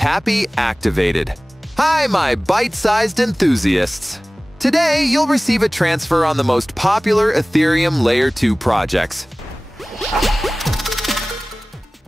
Tappy activated. Hi, my bite-sized enthusiasts. Today, you'll receive a transfer on the most popular Ethereum Layer 2 projects.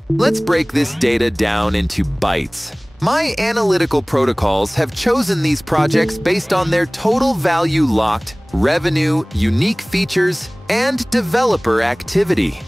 Let's break this data down into bytes. My analytical protocols have chosen these projects based on their total value locked, revenue, unique features, and developer activity.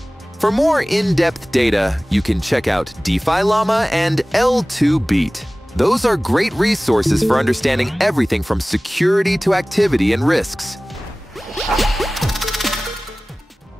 For more in-depth data, you can check out DeFi Llama and L2Beat. Those are great resources for understanding everything from security to activity and risks.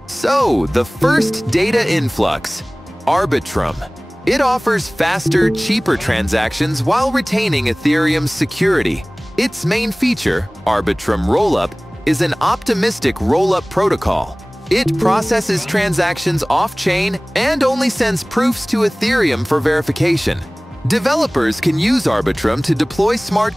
So, the first data influx, Arbitrum. It offers faster, cheaper transactions while retaining Ethereum's security. Its main feature, Arbitrum Rollup, is an optimistic rollup protocol. It processes transactions off-chain and only sends proofs to Ethereum for verification. Developers can use Arbitrum to deploy smart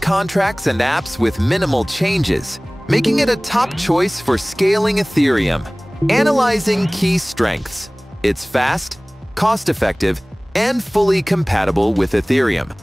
contracts and apps with minimal changes, making it a top choice for scaling Ethereum. Analyzing key strengths. It's fast, cost-effective, and fully compatible with Ethereum.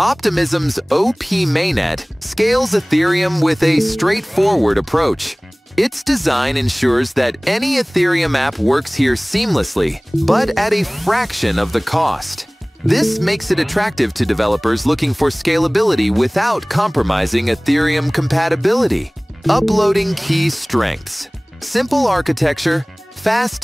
Optimism's OP mainnet scales Ethereum with a straightforward approach. Its design ensures that any Ethereum app works here seamlessly, but at a fraction of the cost. This makes it attractive to developers looking for scalability without compromising Ethereum compatibility. Uploading key strengths. Simple architecture, fast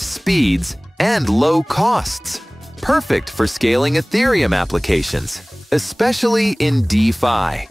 speeds, and low costs. Perfect for scaling Ethereum applications, especially in DeFi.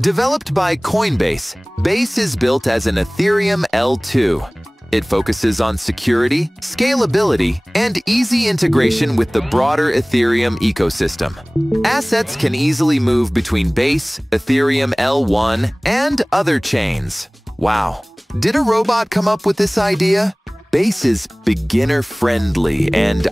Developed by Coinbase, Base is built as an Ethereum L2. It focuses on security, scalability, and easy integration with the broader Ethereum ecosystem. Assets can easily move between Base, Ethereum L1, and other chains. Wow, did a robot come up with this idea? Base is beginner-friendly and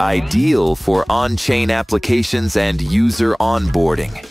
ideal for on-chain applications and user onboarding.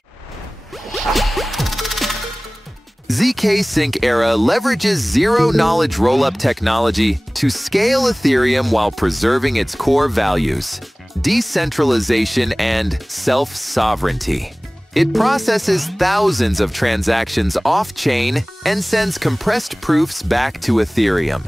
ZK Sync Era leverages zero-knowledge rollup technology to scale Ethereum while preserving its core values, decentralization and self-sovereignty. It processes thousands of transactions off-chain and sends compressed proofs back to Ethereum.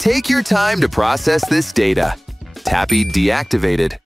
Take your time to process this data. Tappy deactivated.